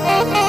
Música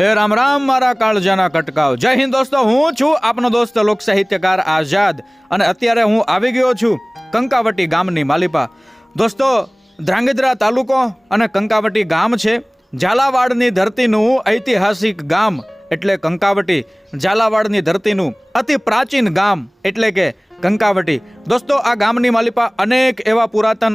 એ રામ રામ, મારા કાળજાના કટકાવ. જય હિન્દ દોસ્તો, હું છું આપનો દોસ્ત લોક સાહિત્યકાર આઝાદ અને અત્યારે હું આવી ગયો છું કંકાવટી ગામની માલિપા. દોસ્તો, ધ્રાંગધ્રા તાલુકો અને કંકાવટી ગામ છે. ઝાલાવાડની ધરતીનું ઐતિહાસિક ગામ એટલે કંકાવટી. ઝાલાવાડની ધરતીનું અતિ પ્રાચીન ગામ એટલે કે કંકાવટી. દોસ્તો, આ ગામની માલિપા અનેક એવા પુરાતન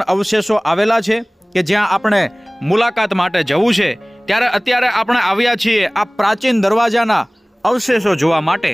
અવશેષો આવેલા છે કે જ્યાં આપણે મુલાકાત માટે જવું છે. ત્યારે અત્યારે આપણે આવ્યા છીએ આ પ્રાચીન દરવાજાના અવશેષો જોવા માટે.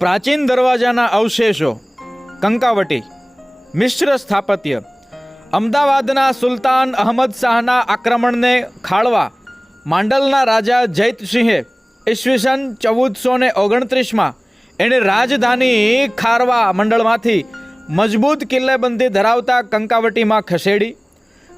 પ્રાચીન દરવાજાના અવશેષો, કંકાવટી, મિશ્ર સ્થાપત્ય, અમદાવાદના સુલતાન અહમદ શાહના આક્રમણને ખાળવા, માંડલના રાજા જૈતસિંહે ઈસવીસન ચૌદસો ને ઓગણત્રીસમાં એણે રાજધાની ખારવા મંડળમાંથી મજબૂત કિલ્લેબંધી ધરાવતા કંકાવટીમાં ખસેડી.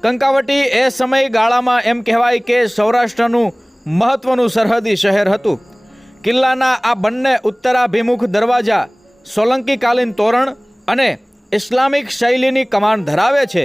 કંકાવટી એ સમયગાળામાં એમ કહેવાય કે સૌરાષ્ટ્રનું મહત્વનું સરહદી શહેર હતું. કિલ્લાના આ બંને ઉત્તરાભિમુખ દરવાજા સોલંકીકાલીન તોરણ અને ઇસ્લામિક શૈલીની કમાન ધરાવે છે.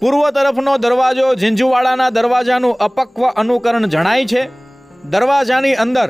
પૂર્વ તરફનો દરવાજો ઝીંઝુવાડાના દરવાજાનું અપક્વ અનુકરણ જણાય છે. દરવાજાની અંદર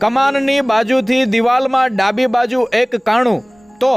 કમાનની બાજુથી દિવાલમાં ડાબી બાજુ એક કાણું તો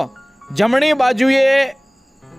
જમણી બાજુએ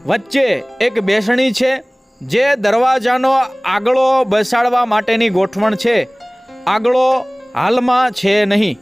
વચ્ચે એક બેસણી છે. જે દરવાજાનો આગળો બેસાડવા માટેની ગોઠવણ છે, આગળો હાલમાં છે નહીં.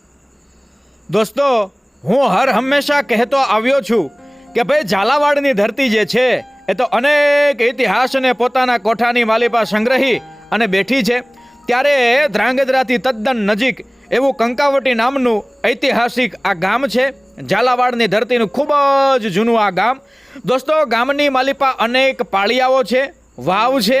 દોસ્તો, હું હર હંમેશા કહેતો આવ્યો છું કે ભાઈ ઝાલાવાડની ધરતી જે છે, એ તો અનેક ઇતિહાસને પોતાના કોઠાની માલિપા સંગ્રહી અને બેઠી છે. ત્યારે ધ્રાંગધ્રાથી તદ્દન નજીક એવું કંકાવટી નામનું ઐતિહાસિક આ ગામ છે. ઝાલાવાડની ધરતીનું ખૂબ જ જૂનું આ ગામ. દોસ્તો, ગામની માલિપા અનેક પાળિયાઓ છે, વાવ છે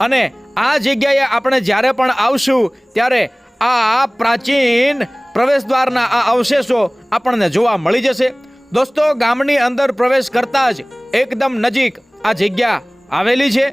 અને આ જગ્યાએ આપણે જ્યારે પણ આવશું ત્યારે આ પ્રાચીન પ્રવેશદ્વારના આ અવશેષો આપણને જોવા મળી જશે. દોસ્તો, ગામની અંદર પ્રવેશ કરતાં જ એકદમ નજીક આ જગ્યા આવેલી છે.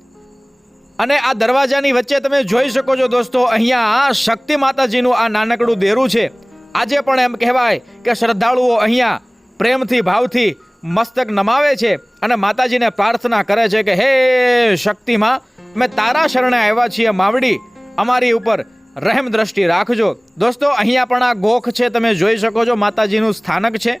અને આ દરવાજાની વચ્ચે તમે જોઈ શકો છો દોસ્તો, અહીંયા શક્તિ માતાજીનું આ નાનકડું દેરું છે. આજે પણ એમ કહેવાય કે શ્રદ્ધાળુઓ અહીંયા પ્રેમથી, ભાવથી મસ્તક નમાવે છે અને માતાજીને પ્રાર્થના કરે છે કે, હે શક્તિમાં, મેં તારા શરણે આવ્યા છીએ, માવડી. અમારી ઉપર રહેમ દ્રષ્ટિ રાખજો. દોસ્તો, અહીંયા પણ આ ગોખ છે, તમે જોઈ શકો છો, માતાજીનું સ્થાનક છે.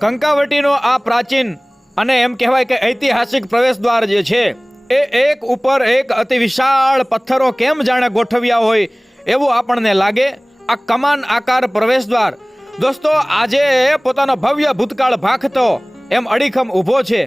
કંકાવટીનો આ પ્રાચીન અને એમ કહેવાય કે ઐતિહાસિક પ્રવેશદ્વાર જે છે, એ એક ઉપર એક અતિ વિશાળ પથ્થરો કેમ જાણે ગોઠવ્યા હોય એવું આપણને લાગે? આ કમાન આકાર પ્રવેશદ્વાર દોસ્તો, આજે પોતાનો ભવ્ય ભૂતકાળ ભાખતો, એમ અડીખમ ઊભો છે.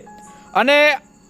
અને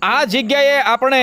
આ જગ્યાએ આપણે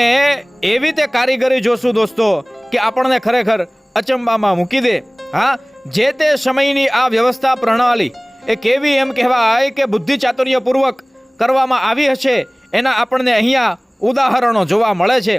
એવી તે કારીગરી જોશું દોસ્તો, કે આપણને ખરેખર અચંબામાં મૂકી દે. હા, જે તે સમયની આ વ્યવસ્થા પ્રણાલી, એ કેવી એમ કહેવાય કે બુદ્ધિ ચાતુર્યપૂર્વક કરવામાં આવી હશે, એના આપણને અહીંયા ઉદાહરણો જોવા મળે છે.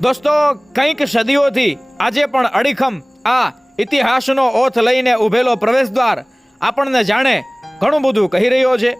દોસ્તો, કંઈક સદીઓથી આજે પણ અડીખમ આ ઇતિહાસનો ઓથ લઈને ઊભેલો પ્રવેશદ્વાર આપણને જાણે ઘણું બધું કહી રહ્યો છે.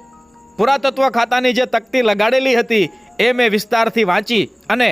પુરાતત્વ ખાતાની જે તકતી લગાડેલી હતી એ મેં વિસ્તારથી વાંચી અને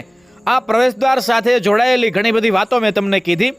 આ પ્રવેશદ્વાર સાથે જોડાયેલી ઘણી બધી વાતો મેં તમને કીધી.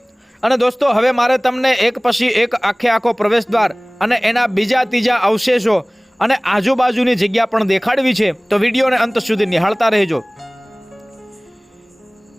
અને દોસ્તો, હવે મારે તમને એક પછી એક આખે આખો પ્રવેશદ્વાર અને એના બીજા ત્રીજા અવશેષો અને આજુબાજુની જગ્યા પણ દેખાડવી છે. તો વિડીયોને અંત સુધી નિહાળતા રહેજો.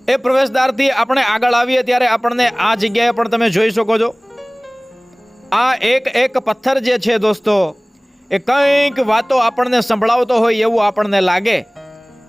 એ પ્રવેશદ્વારથી આપણે આગળ આવીએ ત્યારે આપણને આ જગ્યાએ પણ તમે જોઈ શકો છો. આ એક એક પથ્થર જે છે દોસ્તો, એ કંઈક વાતો આપણને સંભળાવતો હોય એવું આપણને લાગે.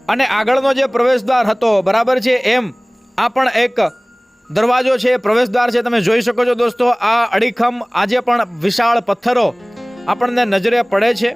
અને આગળનો જે પ્રવેશદ્વાર હતો, બરાબર છે એમ, આ પણ એક દરવાજો છે, પ્રવેશદ્વાર છે, તમે જોઈ શકો છો દોસ્તો, આ અડીખમ, આજે પણ વિશાળ પથ્થરો આપણને નજરે પડે છે.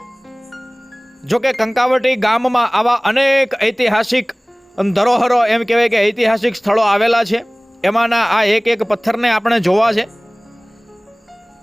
જોકે કંકાવટી ગામમાં આવા અનેક ઐતિહાસિક ધરોહરો એમ કહેવાય કે ઐતિહાસિક સ્થળો આવેલા છે. એમાંના આ એક એક પથ્થરને આપણે જોવા છે.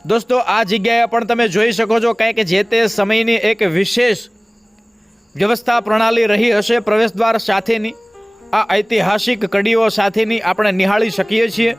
દોસ્તો, આ જગ્યાએ પણ તમે જોઈ શકો છો કંઈક જે તે સમયની એક વિશેષ વ્યવસ્થા પ્રણાલી રહી હશે પ્રવેશદ્વાર સાથેની. આ ઐતિહાસિક કડીઓ સાથેની આપણે નિહાળી શકીએ છીએ.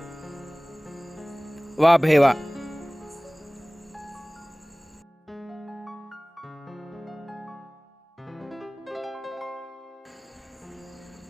વાહ ભાઈ વાહ.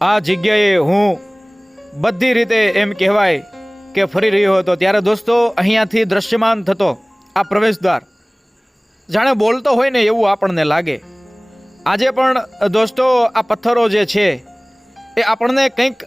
આ જગ્યાએ હું બધી રીતે એમ કહેવાય કે ફરી રહ્યો હતો. ત્યારે દોસ્તો, અહીંયાથી દ્રશ્યમાન થતો આ પ્રવેશદ્વાર. જાણે બોલતો હોય ને એવું આપણને લાગે. આજે પણ, દોસ્તો, આ પથ્થરો જે છે, એ આપણને કંઈક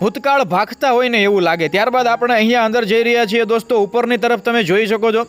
ભૂતકાળ ભાખતા હોય ને એવું લાગે. ત્યારબાદ આપણે અહીંયા અંદર જઈ રહ્યા છીએ દોસ્તો, ઉપરની તરફ તમે જોઈ શકો છો.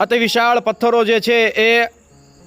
અતિ વિશાળ પથ્થરો જે છે, એ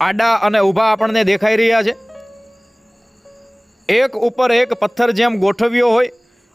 આડા અને ઊભા આપણને દેખાઈ રહ્યા છે. એક ઉપર એક પથ્થર જેમ ગોઠવ્યો હોય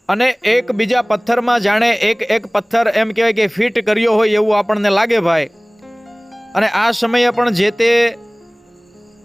અને એક બીજા પથ્થરમાં જાણે એક એક પથ્થર એમ કહેવાય કે ફિટ કર્યો હોય એવું આપણને લાગે ભાઈ. અને આ સમયે પણ જે તે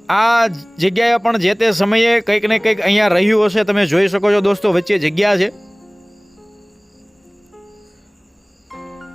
આ જગ્યાએ પણ જે તે સમયે કંઈક ને કંઈક અહીંયા રહ્યું હશે તમે જોઈ શકો છો દોસ્તો, વચ્ચે જગ્યા છે.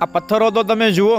આ પથ્થરો તો તમે જુઓ.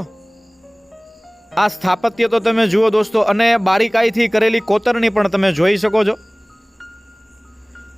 આ સ્થાપત્ય તો તમે જુઓ દોસ્તો, અને બારીકાઈથી કરેલી કોતરણી પણ તમે જોઈ શકો છો.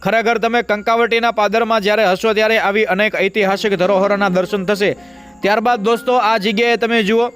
ખરેખર તમે કંકાવટીના પાદરમાં જ્યારે હશો ત્યારે આવી અનેક ઐતિહાસિક ધરોહરોના દર્શન થશે. ત્યારબાદ દોસ્તો, આ જગ્યાએ તમે જુઓ.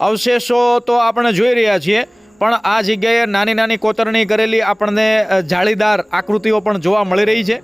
અવશેષો તો આપણે જોઈ રહ્યા છીએ, પણ આ જગ્યાએ નાની નાની કોતરણી કરેલી આપણને જાળીદાર આકૃતિઓ પણ જોવા મળી રહી છે.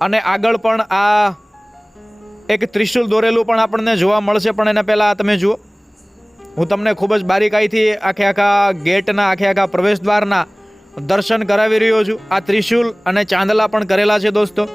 અને આગળ પણ આ એક ત્રિશુલ દોરેલું પણ આપણને જોવા મળશે, પણ એના પહેલાં તમે જુઓ. હું તમને ખૂબ જ બારીકાઈથી આખે આખા ગેટના, આખે આખા પ્રવેશદ્વારના દર્શન કરાવી રહ્યો છું. આ ત્રિશુલ અને ચાંદલા પણ કરેલા છે દોસ્તો.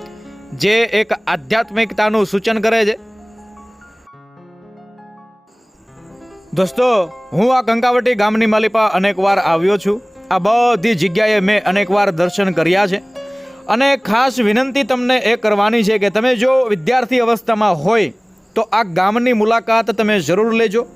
જે એક આધ્યાત્મિકતાનું સૂચન કરે છે. દોસ્તો, હું આ કંકાવટી ગામની માલિપા અનેકવાર આવ્યો છું. આ બધી જગ્યાએ મેં અનેકવાર દર્શન કર્યા છે. અને ખાસ વિનંતી તમને એ કરવાની છે કે તમે જો વિદ્યાર્થી અવસ્થામાં હોય, તો આ ગામની મુલાકાત તમે જરૂર લેજો.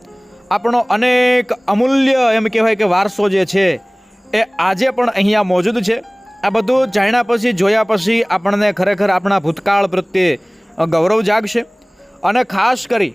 આપણો અનેક અમૂલ્ય, એમ કહેવાય કે વારસો જે છે એ આજે પણ અહીંયા મોજૂદ છે. આ બધું જાણ્યા પછી, જોયા પછી આપણને ખરેખર આપણા ભૂતકાળ પ્રત્યે ગૌરવ જાગશે. અને ખાસ કરી,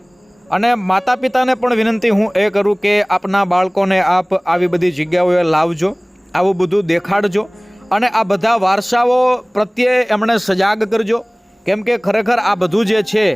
અને માતા પિતાને પણ વિનંતી હું એ કરું કે આપના બાળકોને આપ આવી બધી જગ્યાઓએ લાવજો, આવું બધું દેખાડજો, અને આ બધા વારસાઓ પ્રત્યે એમણે સજાગ કરજો. કેમ કે ખરેખર આ બધું જે છે,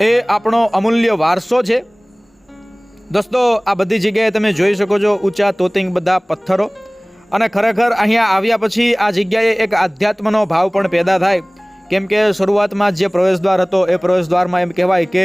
એ આપણો અમૂલ્ય વારસો છે. દોસ્તો, આ બધી જગ્યાએ તમે જોઈ શકો છો ઊંચા તોતિંગ બધા પથ્થરો. અને ખરેખર અહીંયા આવ્યા પછી આ જગ્યાએ એક આધ્યાત્મનો ભાવ પણ પેદા થાય. કેમ કે શરૂઆતમાં જે પ્રવેશદ્વાર હતો એ પ્રવેશદ્વારમાં એમ કહેવાય કે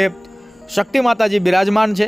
શક્તિ માતાજી બિરાજમાન છે.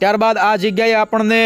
ત્યારબાદ આ જગ્યાએ આપણને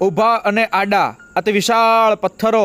ઊભા અને આડા અતિ વિશાળ પથ્થરો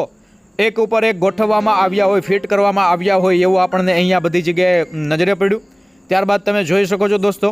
એક ઉપર એક ગોઠવવામાં આવ્યા હોય, ફિટ કરવામાં આવ્યા હોય એવું આપણને અહીંયા બધી જગ્યાએ નજરે પડ્યું. ત્યારબાદ તમે જોઈ શકો છો દોસ્તો,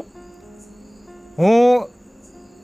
હું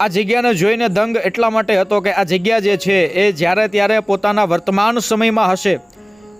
આ જગ્યાને જોઈને દંગ એટલા માટે હતો કે આ જગ્યા જે છે એ જ્યારે ત્યારે પોતાના વર્તમાન સમયમાં હશે,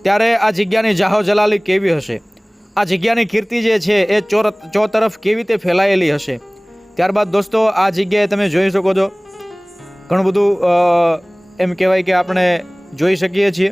ત્યારે આ જગ્યાની જાહો જલાલી કેવી હશે? આ જગ્યાની કીર્તિ જે છે એ ચોર ચોતરફ કેવી રીતે ફેલાયેલી હશે? ત્યારબાદ દોસ્તો, આ જગ્યાએ તમે જોઈ શકો છો. ઘણું બધું એમ કહેવાય કે આપણે જોઈ શકીએ છીએ.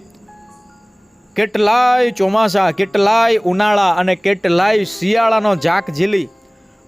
કેટલાય ચોમાસા, કેટલાય ઉનાળા અને કેટલાય શિયાળાનો જાક ઝીલી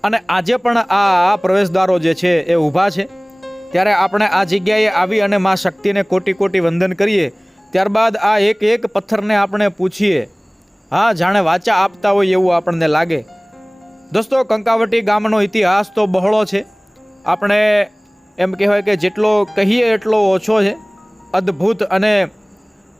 અને આજે પણ આ પ્રવેશદ્વારો જે છે એ ઊભા છે. ત્યારે આપણે આ જગ્યાએ આવી અને મા શક્તિને કોટી કોટી વંદન કરીએ. ત્યારબાદ આ એક એક પથ્થરને આપણે પૂછીએ. હા, જાણે વાચા આપતા હોય એવું આપણને લાગે. દોસ્તો, કંકાવટી ગામનો ઇતિહાસ તો બહોળો છે. આપણે એમ કહેવાય કે જેટલો કહીએ એટલો ઓછો છે. અદ્ભુત અને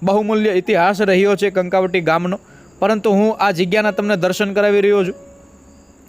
બહુમૂલ્ય ઇતિહાસ રહ્યો છે કંકાવટી ગામનો. પરંતુ હું આ જગ્યાના તમને દર્શન કરાવી રહ્યો છું.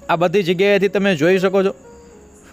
આ બધી જગ્યાએથી તમે જોઈ શકો છો.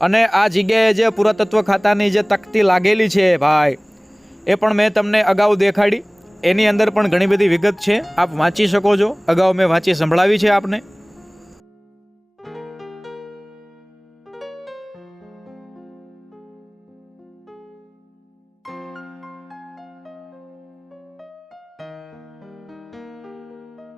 અને આ જગ્યાએ જે પુરાતત્વ ખાતાની જે તકતી લાગેલી છે ભાઈ, એ પણ મેં તમને અગાઉ દેખાડી. એની અંદર પણ ઘણી બધી વિગત છે. આપ વાંચી શકો છો. અગાઉ મેં વાંચી સંભળાવી છે આપને.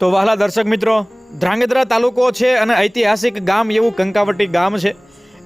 તો વહાલા દર્શક મિત્રો, ધ્રાંગધ્રા તાલુકો છે અને ઐતિહાસિક ગામ એવું કંકાવટી ગામ છે.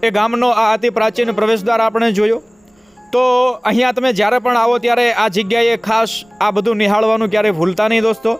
એ ગામનો આ અતિ પ્રાચીન પ્રવેશદ્વાર આપણે જોયો. તો અહીંયા તમે જ્યારે પણ આવો ત્યારે આ જગ્યાએ ખાસ આ બધું નિહાળવાનું ક્યારેય ભૂલતા નહીં દોસ્તો.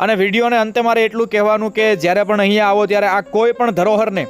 અને વિડીયોને અંતે મારે એટલું કહેવાનું કે જ્યારે પણ અહીંયા આવો ત્યારે આ કોઈ પણ ધરોહરને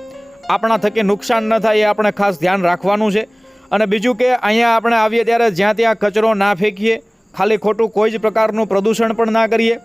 આપણા થકી નુકસાન ન થાય એ આપણે ખાસ ધ્યાન રાખવાનું છે. અને બીજું કે અહીંયા આપણે આવીએ ત્યારે જ્યાં ત્યાં કચરો ના ફેંકીએ, ખાલી ખોટું કોઈ જ પ્રકારનું પ્રદૂષણ પણ ના કરીએ.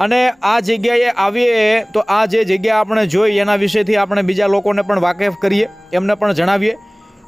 અને આ જગ્યાએ આવીએ તો આ જે જગ્યા આપણે જોઈ, એના વિશેથી આપણે બીજા લોકોને પણ વાકેફ કરીએ, એમને પણ જણાવીએ.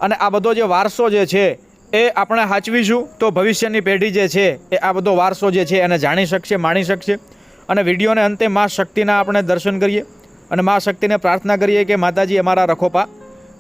અને આ બધો જે વારસો જે છે, એ આપણે સાચવીશું તો ભવિષ્યની પેઢી જે છે, એ આ બધો વારસો જે છે, એને જાણી શકશે, માણી શકશે. અને વિડીયોને અંતે મા શક્તિના આપણે દર્શન કરીએ અને મા શક્તિને પ્રાર્થના કરીએ કે માતાજી અમારા રખોપા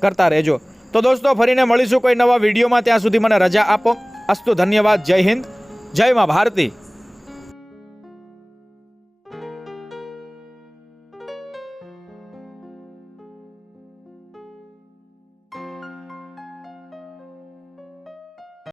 કરતા રહેજો. તો દોસ્તો, ફરીને મળીશું કોઈ નવા વિડીયોમાં. ત્યાં સુધી મને રજા આપો. અસ્તુ ધન્યવાદ. જય હિન્દ. જય મા ભારતી.